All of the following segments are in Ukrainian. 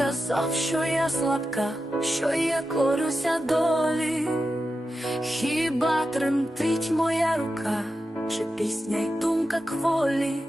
сказав, що я слабка, що я корюся долі, хіба тремтить моя рука, чи пісня й думка кволі?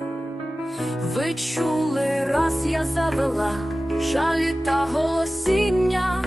Ви чули, раз я завела жалі та голосіння,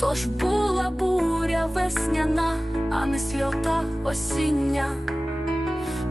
тож була буря весняна, а не сльота осіння,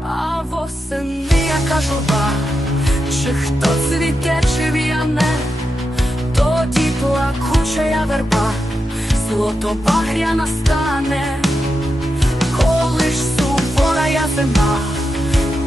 а восени яка журба, чи хто цвіте, чи в'яне, тоді плакуча я верба, злото багря настане, коли ж сувора я зима,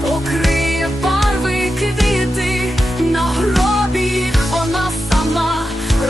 покриє барви квіти, на гробі вона сама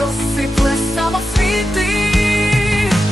розсипле самоцвіти.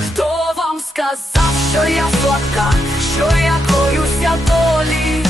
Хто вам сказав, що я сладка, що я коюся долі?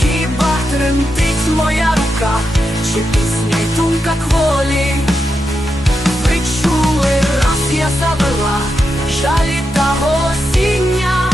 Хіба кволі? Ви чули, раз я завела жалі та осіння,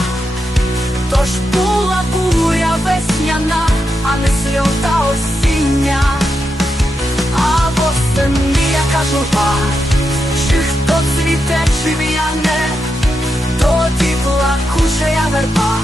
тож була буря весняна, а не сльота осіння, а восени яка журба, чи хто цвіте, чи в'яне, тоді плакуча я верба,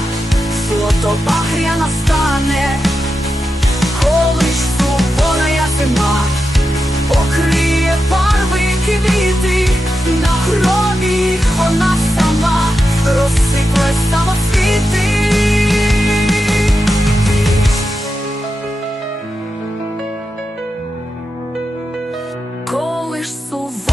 злото багря настане,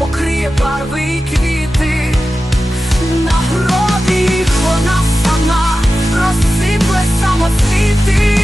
покриє барви квіти, на гробі вона сама розсипле самоцвіти.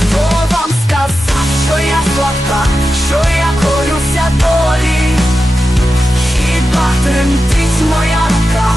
Хто вам сказав, що я слабка, що я корюся долі? Хіба тремтить моя рука,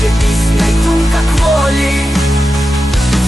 чи пісня й думка кволі?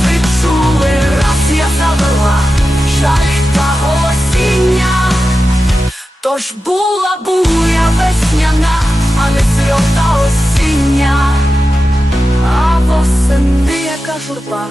Ви чули, раз я завела жаль та осіння, тож була буря яка журба,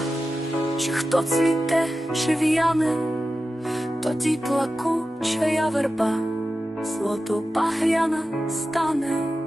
чи хто цвіте, чи в'яне, тоді плакуча верба, злото багряна стане.